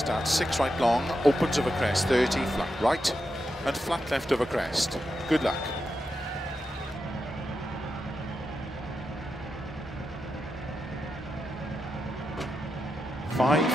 Starts six right long, opens over crest, 30, flat right, and flat left over crest. Good luck. Five,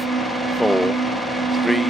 four, three,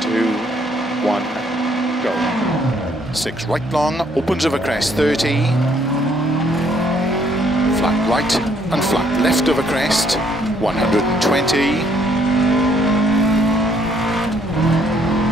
two, one, go. Six right long, opens over crest, 30. Flat right and flat left over crest, 120.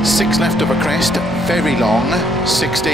Six left of a crest, very long, 60.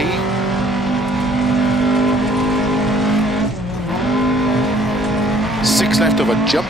Six left of a jump,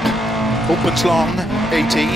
opens long, 80.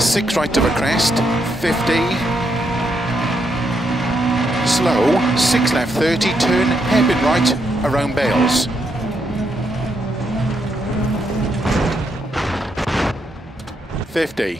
Six right of a crest, 50. Slow, six left, 30, turn, hairpin right, around Bales. Fifty.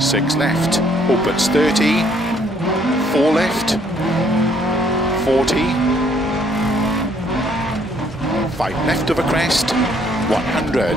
Six left, opens 30, four left, 40, five left of a crest, 100.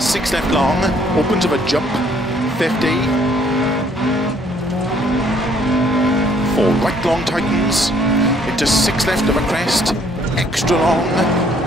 Six left long, opens of a jump, 50. Four right long tightens, into six left of a crest, extra long,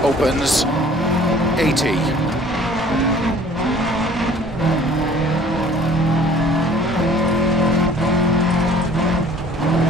opens, 80.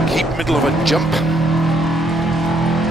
Keep middle of a jump,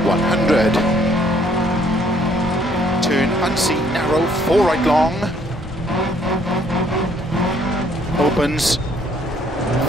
100. Turn unseen narrow, four right long. Opens,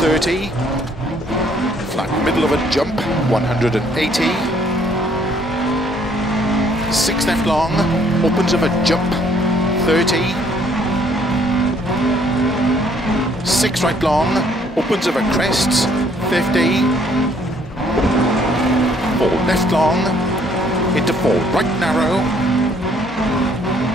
30. Flat middle of a jump, 180. Six left long, opens of a jump, 30. Six right long, opens a crest, 50. Four left long, into four right narrow.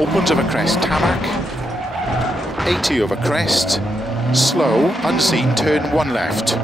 Opens of a crest, tarmac. 80 over crest. Slow, unseen, turn one left.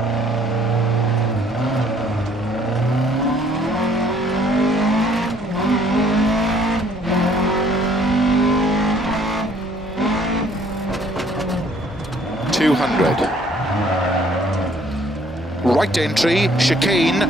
Two hundred. Right entry, chicane.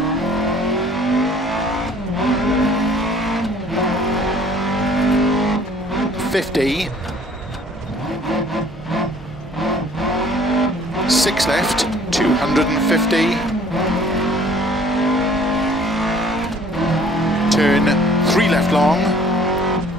Fifty. Six left, 250. Turn three left long,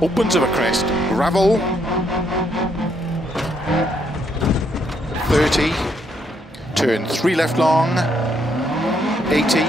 opens of a crest, gravel. 30. Turn three left long, 80.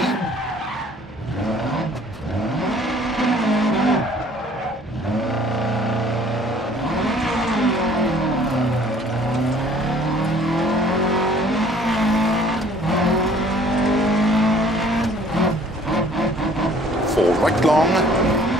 Four right long,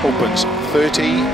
opens 30.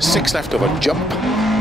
Six left of a jump.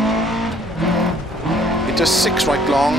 Into six right long.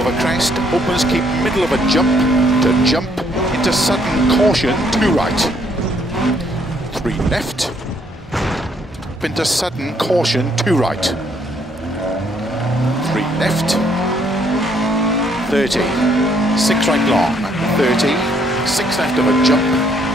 A crest, opens, keep middle of a jump. To jump into sudden caution, two right. Three left. Into sudden caution, two right. Three left. 30, six right long, 30, six left of a jump,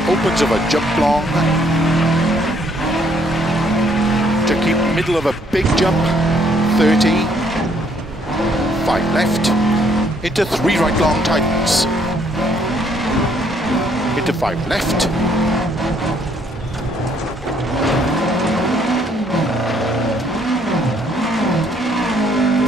opens of a jump long, to keep middle of a big jump, 30, five left, into three right long tightens, into five left,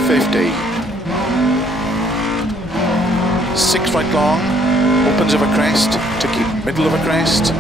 Fifty. six right long, opens of a crest to keep middle of a crest,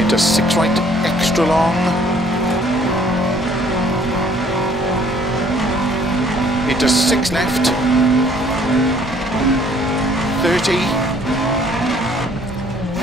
into six right extra long, into six left, 30,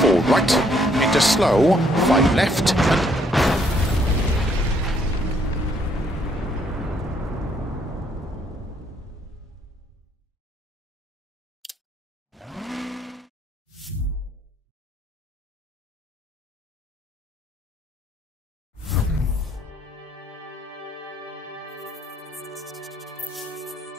four right, into slow, five left,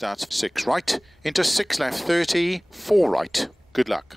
Starts six right, into six left, 30, four right. Good luck.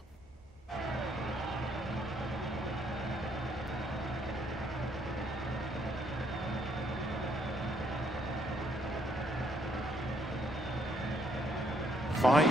Five,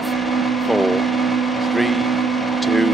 four, three, two,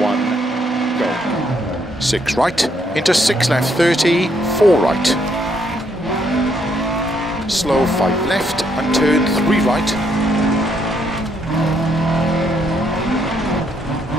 one, go. Six right, into six left, 30, four right. Slow five left and turn three right.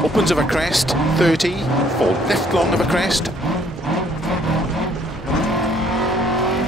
Opens of a crest, 30, four left long of a crest.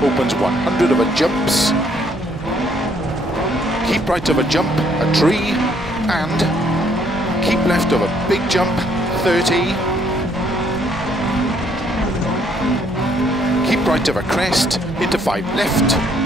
Opens 100 of a jumps. Keep right of a jump, a tree, and keep left of a big jump, 30. Keep right of a crest, into five left,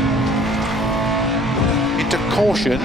into caution,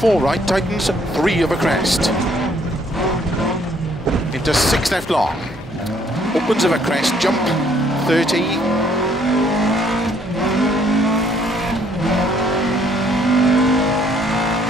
four right, tightens, three of a crest. Into six left long. Opens of a crest, jump, 30.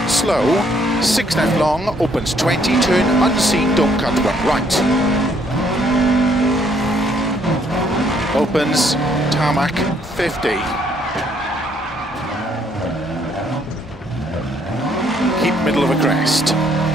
Slow, six left long, opens 20, turn unseen, don't cut one right. Opens, tarmac, 50. Middle of a crest.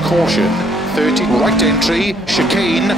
Caution, 30, right entry, chicane.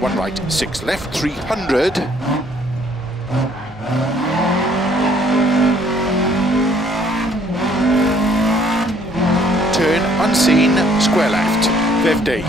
One right, six left, 300. Turn unseen, square left, 50.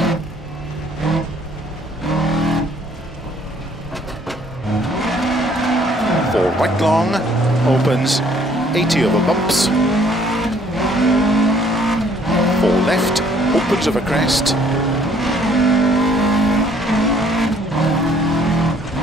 Four right long, opens 80 over bumps. Four left, opens of a crest.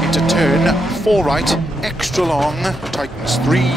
Into turn, four right, extra long, tightens three.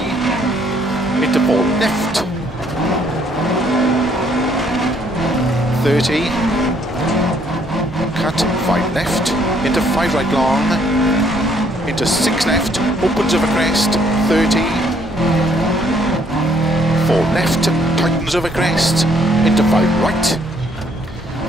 Into four left. 30. Cut, five left, into five right long. Into six left, opens of a crest, 30 four left, tightens over crest, into five right,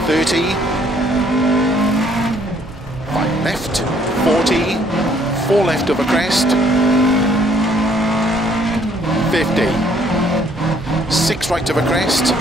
30, five left, 40, four left over crest, 50, six right over crest,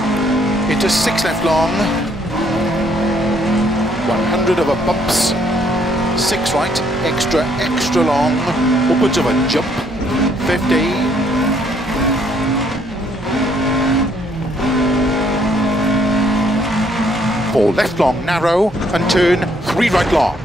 into six left long, 100 over bumps, six right, extra, extra long, upwards of a jump, 50, four left long narrow and turn three right long.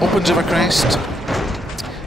Opens of a crest,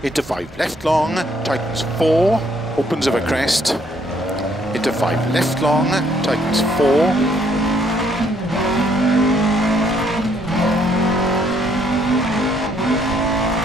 into five left long, tightens four, opens of a crest, into five left long, tightens four,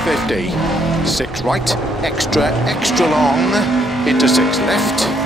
Fifty, six right, extra, extra long, into six left,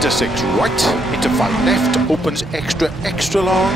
into six right, into five left, opens extra, extra long.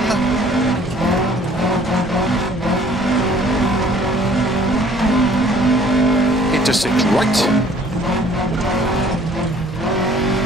Into six right.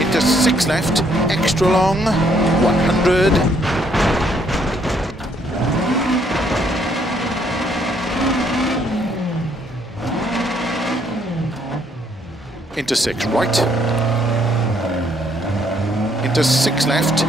Into six left, extra long, 100. into six right. Into six left,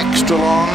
extra long,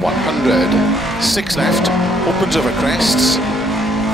100. Six left, opens over crests,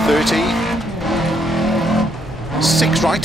30. Six right,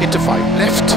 into five left,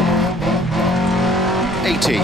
80.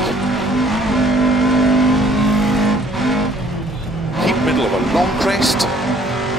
Keep middle of a long crest,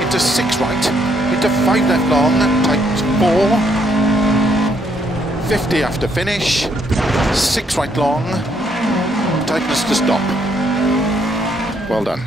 into six right, into five left long, tightens four, 50 after finish, six right long, tightness to stop. Well done.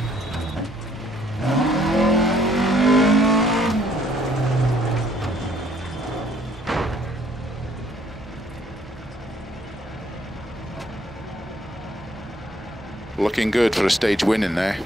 Looking good for a stage win in there.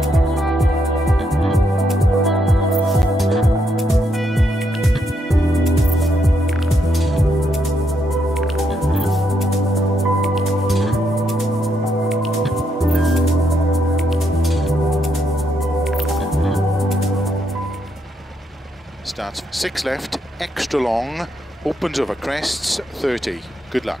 Starts six left, extra long, opens over crests, 30. Good luck.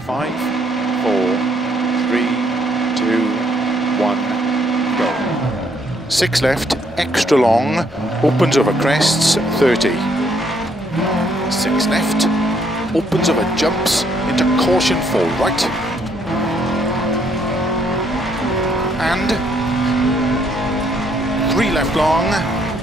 Five, four, three, two, one, go. Six left, extra long, opens over crests, 30. Six left, opens over jumps, into caution for right. And three left long,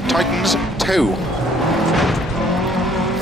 tightens, two.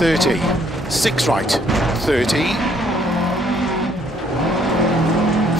30, six right, 30.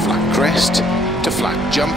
Flat crest to flat jump,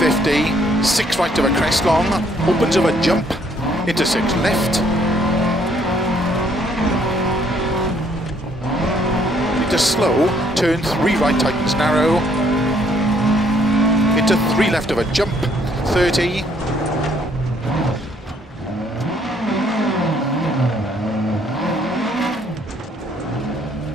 50. Six right of a crest long, opens of a jump, into six left. Into slow, turn three right, tightens narrow. Into three left of a jump, 30.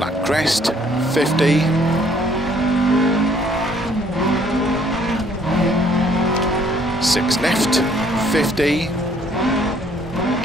flat crest, 50. Six left, 50.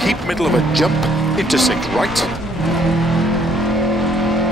Keep middle of a jump, into six right.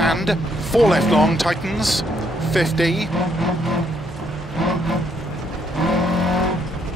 And four left long, tightens, 50.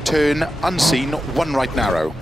Turn unseen, one right narrow.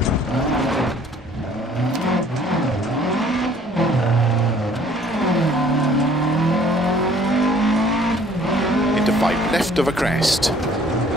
Five left of a crest.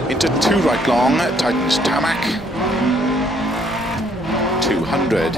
Into two right long, tightens tarmac. 200.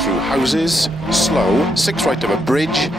Through houses, slow, six right of a bridge.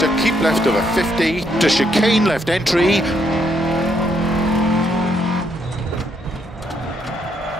To keep left of a 50, to chicane left entry.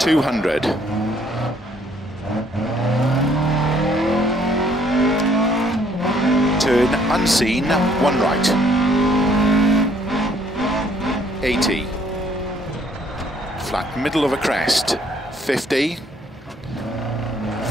200. Turn unseen, one right. 80. Flat middle of a crest, 50.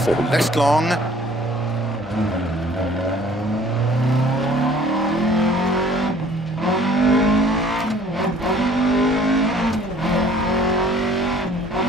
Four left long.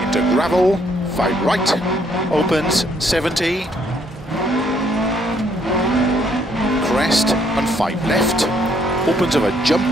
Into gravel, 5 right, opens 70, crest and 5 left, opens of a jump,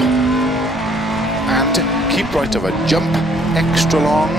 and keep right of a jump, extra long,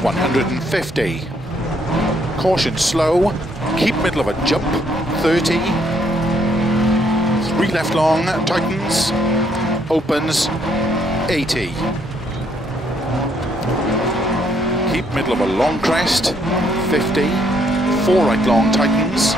One hundred and fifty. Caution slow. Keep middle of a jump. Thirty. Three left long. Tightens. Opens. Eighty. Keep middle of a long crest. Fifty. Four right long. Tightens.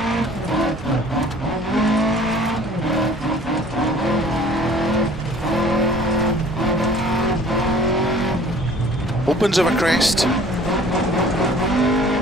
opens of a crest,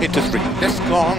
into three, left long,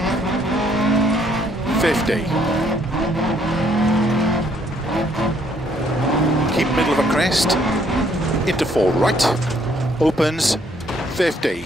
50. Keep middle of a crest, into four right, opens, 50.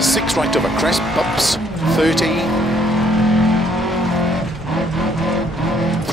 Six right over crest, bumps, 30.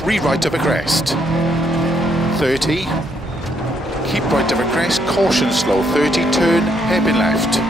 Three right over crest, 30. Keep right over crest, caution slow, 30, turn, hairpin left.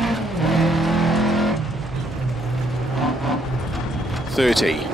30.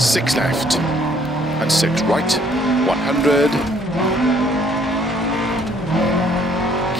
Six left, and six right, 100.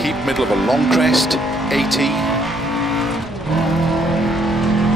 Keep middle of a long crest, 80.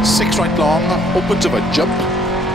Six right long, opens of a jump,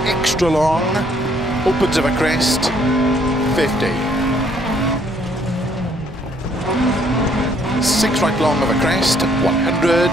extra long, opens of a crest, 50. Six right long of a crest, 100.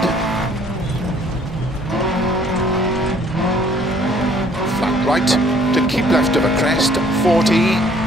Flat right to keep left of a crest, 40.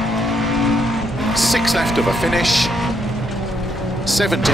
Six left of a finish, 70.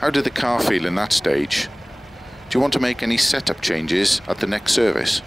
How did the car feel in that stage? Do you want to make any setup changes at the next service?